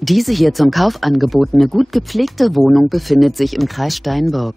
Diese hier zum Kauf angebotene gut gepflegte Wohnung befindet sich im Kreis Steinburg.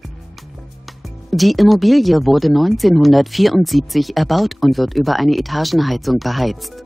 Die Immobilie wurde 1974 erbaut und wird über eine Etagenheizung beheizt.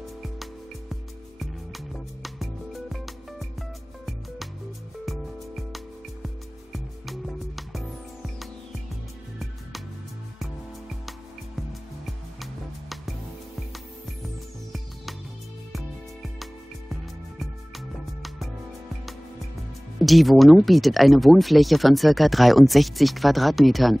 Die Wohnung bietet eine Wohnfläche von ca. 63 Quadratmetern.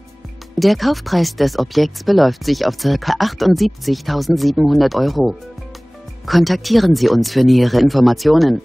Der Kaufpreis des Objekts beläuft sich auf ca. 78.700 Euro. Kontaktieren Sie uns für nähere Informationen.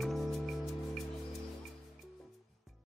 you